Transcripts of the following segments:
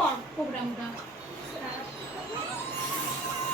কর প্রোগ্রামটা।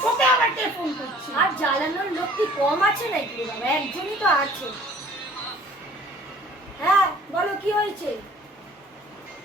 ওকে আবার কে ফোন করছে? আর জ্বালানোর লোক কি কম আছে নাকি বাবা? একজনই তো আছে। হ্যাঁ বলো কি হয়েছে?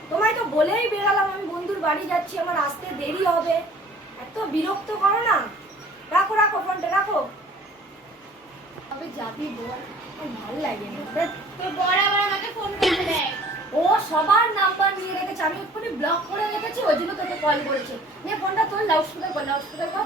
তোমায় তো বলেই বেরালাম আমি বন্ধুর বাড়ি যাচ্ছি আমার আসতে দেরি হবে। এত বিরক্ত করো না। রাখো রাখো ফোনটা রাখো। তবে যাবি বল? ভালো লাগে না। ধ্যাৎ, বড় আবার আমাকে ফোন করে দেয় ও সবার নাম্বার নিয়ে রেখেছে। আমি এক্ষুনি ব্লক করে রেখেছি ওই জন্য তোকে কল করেছে। নে ফোনটা তোর লাউড স্পিকার কর লাউড স্পিকার কর।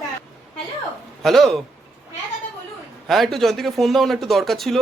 হ্যালো? হ্যালো? হ্যাঁ দাদা বলুন। হ্যাঁ একটু জয়ন্তীকে ফোন দাও না একটু দরকার ছিল।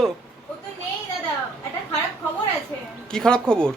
ও তো নেই দাদা। একটা খারাপ খবর আছে। কি খারাপ খবর?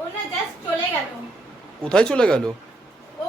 ও না জাস্ট চলে গেল। কোথায় চলে গেল? ও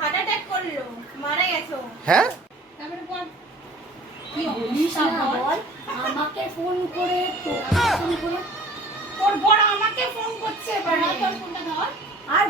হার্ট অ্যাটাক করল। মারা গেছে হ্যাঁ? তারপরে বল। কি বলিস না বল। আমাকে ফোন করে তোকে ফোন করে তোর বড় আমাকে ফোন করছে এবারে তোর ফোনটা ধর আর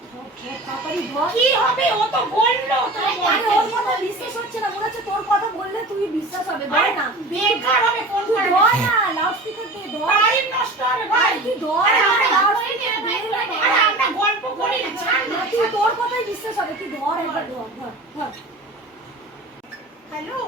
তাড়াতাড়ি ধর কি হবে? ও তো বলল তোর কথা বিশ্বাস হচ্ছে না। মনে হচ্ছে তোর কথা বললে তুই বিশ্বাস হবে। ধর না। বেকার হবে ফোন করে ধর না লাউড স্পিকার দে ধর টাইম নষ্ট হবে ভাই। তুই ধর না লাউড গল্প করি না, স্পিকার দে আরে আমরা গল্প করি না ছাড় না। না, তুই তোর কথাই বিশ্বাস হবে। তুই ধর একবার ধর ধর ধর হ্যালো?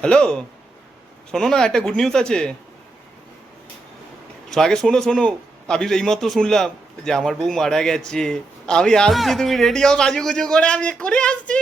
হ্যালো? শোনো না একটা গুড নিউজ আছে। আগে শোনো শোনো। আমি এইমাত্র শুনলাম। যে আমার বউ মারা গেছে। আমি আসছি তুমি রেডি হও সাজুগুজু করে আমি এক্ষুনি আসছি।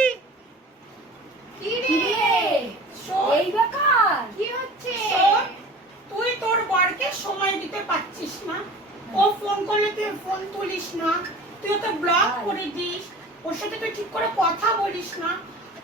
কি কি রে এই ব্যাপার। কি হচ্ছে? তুই তোর বরকে সময় দিতে পারছিস না। ও ফোন করলে তুই ফোন তুলিস না। তুই ওকে ব্লক করে দিস। ওর সাথে তুই ঠিক করে কথা বলিস না।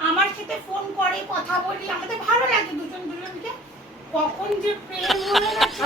আমার সাথে ফোন করে কথা বলি। আমাদের ভালো লাগে দুজন দুজনকে। কখন যে প্রেম হয়ে গেছে।